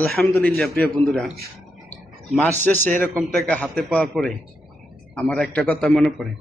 আলহামদুলিল্লাহ, প্রিয় বন্ধুরা। মাস শেষে এরকম টাকা হাতে পাওয়ার পরে আমার একটা কথা মনে পড়ে।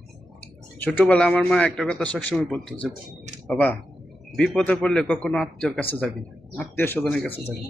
ছোটোবেলা আমার মা একটা কথা সবসময় বলতো যে, বাবা, বিপদে পড়লে কখনো আত্মীয়র কাছে যাবি আত্মীয় স্বজনের কাছে যাবি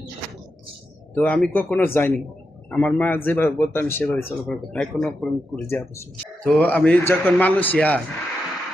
তো আমি কখনো যাইনি। আমার মা যেভাবে বলতো, আমি সেভাবে চলাফেরা করতাম। এখনও এখনও করে করি যে তো আমি যখন মালয়েশিয়া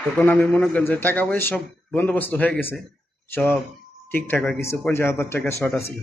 তখন আমি মনে করেন যে, টাকা পয়সা সব বন্দোবস্ত হয়ে গেছে। সব ঠিকঠাক হয়ে গেছে পঞ্চাশ হাজার টাকা শর্ট আছিল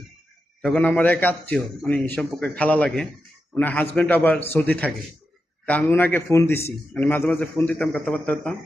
তখন আমার এক আত্মীয় মানে সম্পর্কে খালা লাগে, ওনার হাজব্যান্ড আবার সৌদি থাকে। তা আমি ওনাকে ফোন দিছি মানে মাঝে মাঝে ফোন দিতাম, কথাবার্তা হতাম।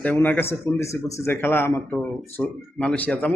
তাই ওনার কাছে ফোন দিছি, বলছি যে, খালা, আমার তো মালয়েশিয়া যাব,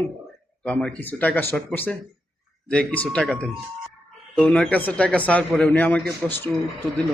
তো আমার কিছু টাকা শর্ট করছে, যে কিছু টাকা দেন। তো ওনার কাছে টাকা চাওয়ার পরে উনি আমাকে প্রশ্ন উত্তর দিল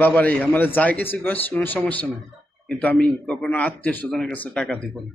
বাবার এই আমার যাই কিছু কর, কোনো সমস্যা নাই, কিন্তু আমি কখনো আত্মীয় স্বজনের কাছে টাকা দিব না।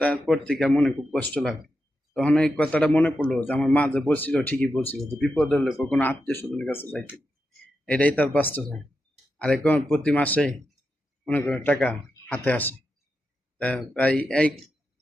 তারপর থেকে মনে খুব কষ্ট লাগে। তখন এই কথাটা মনে পড়ল যে আমার মা যে বলছিল, ঠিকই বলছিল যে বিপদ হলে কখনো আত্মীয় স্বজনের কাছে যাইতে। এটাই তার বাস্তব আর এখন প্রতি মাসে মনে করেন টাকা হাতে আসে। তাই এই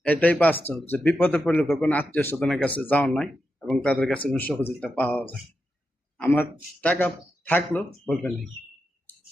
এটাই বাস্তব যে বিপদে পড়লে কখনো আত্মীয় স্বজনের কাছে যাওয়ার নাই এবং তাদের কাছে কোনো সহযোগিতা পাওয়া যায় আমার টাকা থাকল, বলবেন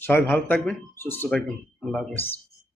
সবাই ভালো থাকবেন, সুস্থ থাকবেন। আল্লাহ হাফেজ।